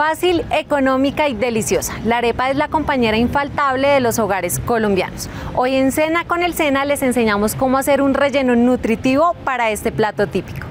Fácil, económica y deliciosa. La arepa es la compañera infaltable de los hogares colombianos. Hoy en Cena con el Cena les enseñamos cómo hacer un relleno nutritivo para este plato típico.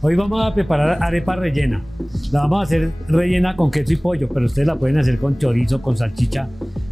Hoy vamos a preparar arepa rellena. La vamos a hacer rellena con queso y pollo, pero ustedes la pueden hacer con chorizo, con salchicha,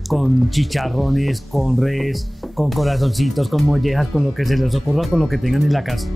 con chicharrones, con res, con corazoncitos, con mollejas, con lo que se les ocurra, con lo que tengan en la casa.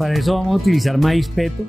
Para eso vamos a utilizar maíz peto.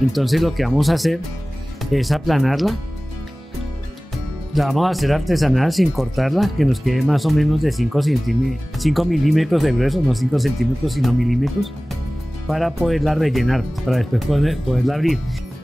Entonces lo que vamos a hacer es aplanarla. La vamos a hacer artesanal sin cortarla, que nos quede más o menos de 5, 5 milímetros de grueso, no 5 centímetros, sino milímetros, para poderla rellenar, para después poderla abrir.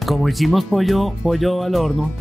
Como hicimos pollo, pollo al horno,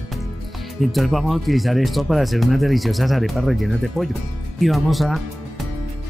entonces vamos a utilizar esto para hacer unas deliciosas arepas rellenas de pollo. Y vamos a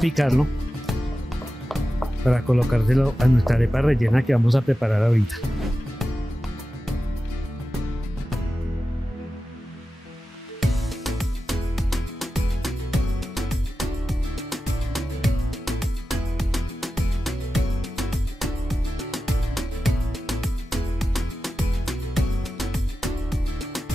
picarlo para colocárselo a nuestra arepa rellena que vamos a preparar ahorita.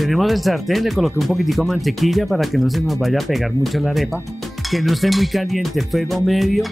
Tenemos el sartén, le coloqué un poquitico de mantequilla para que no se nos vaya a pegar mucho la arepa. Que no esté muy caliente, fuego medio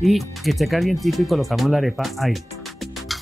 y que esté calientito y colocamos la arepa ahí.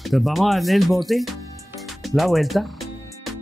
Entonces vamos a darle el bote, la vuelta.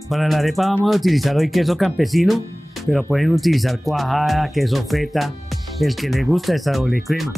Para la arepa vamos a utilizar hoy queso campesino, pero pueden utilizar cuajada, queso feta, el que le gusta esta doble crema.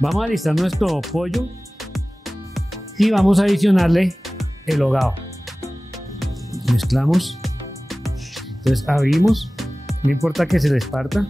Vamos a alistar nuestro pollo y vamos a adicionarle el hogado. Mezclamos entonces abrimos, no importa que se les parta,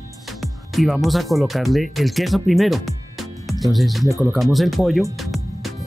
y vamos a colocarle el queso primero. Entonces le colocamos el pollo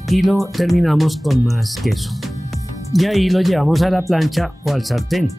y lo terminamos con más queso. Y ahí lo llevamos a la plancha o al sartén.